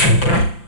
Central.